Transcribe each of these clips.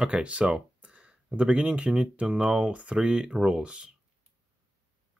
Okay, so at the beginning you need to know three rules.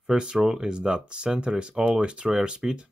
First rule is that center is always true airspeed.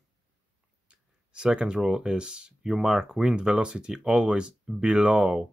Second rule is you mark wind velocity always below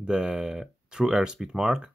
the true airspeed mark.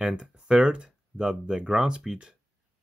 And third, that the ground speed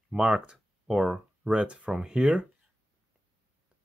marked or read from here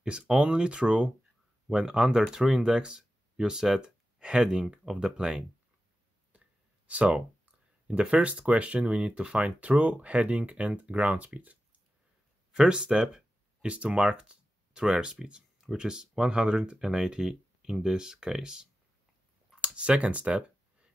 is only true when under true index you set heading of the plane. So, in the first question, we need to find true heading and ground speed. First step is to mark true airspeed, which is 180 in this case. Second step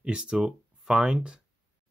is to find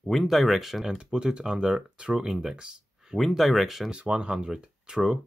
wind direction and put it under true index. Wind direction is 100 true.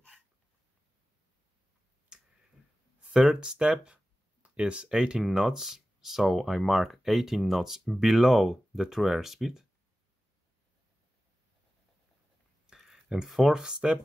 Third step is 18 knots so I mark 18 knots below the true airspeed. And fourth step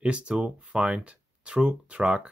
is to find true track,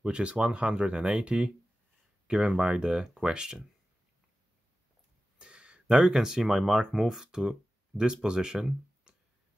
which is 180 given by the question. Now you can see my mark move to this position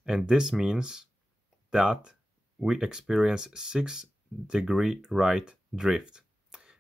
and this means that we experience 6 degree right drift.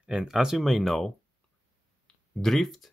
And as you may know, Drift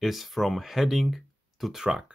is from heading to track.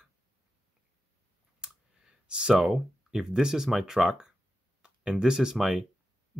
So if this is my track and this is my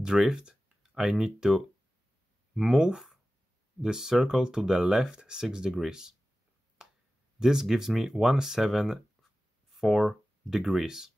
drift, I need to move this circle to the left 6 degrees. This gives me 174 degrees.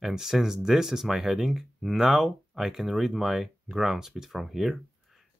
And since this is my heading, now I can read my ground speed from here,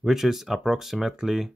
which is approximately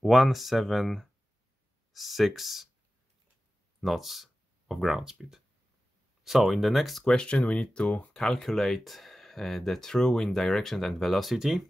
176 knots of ground speed. So in the next question, we need to calculate uh, the true wind direction and velocity.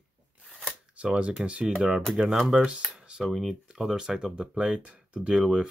So as you can see, there are bigger numbers. So we need other side of the plate to deal with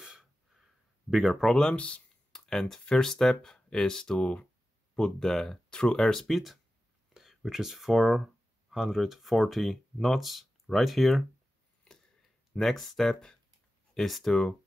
bigger problems. And first step is to put the true airspeed, which is 440 knots right here Next step is to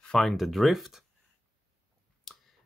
find the drift.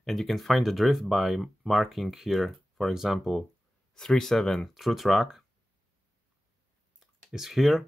And you can find the drift by marking here, for example, 37 true track is here.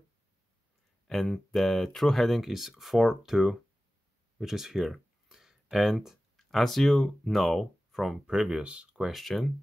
And the true heading is 42, which is here. And as you know from previous question,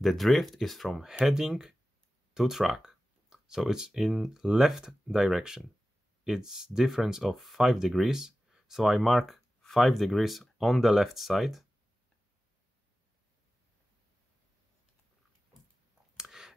the drift is from heading to track. So it's in left direction. It's difference of 5 degrees. So I mark 5 degrees on the left side.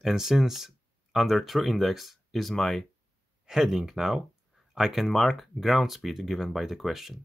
And since under true index is my heading now, I can mark ground speed given by the question.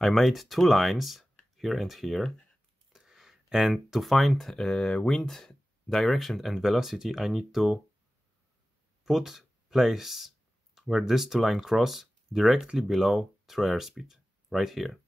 I made two lines here and here and to find uh, wind direction and velocity, I need to put place where this two line cross directly below true airspeed, right here.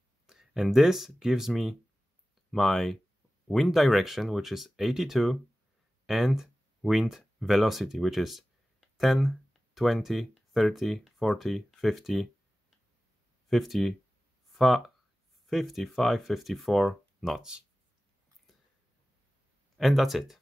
And this gives me my wind direction, which is 82, and wind velocity, which is 10, 20, 30, 40, 50, 55, 55 54 knots. And that's it.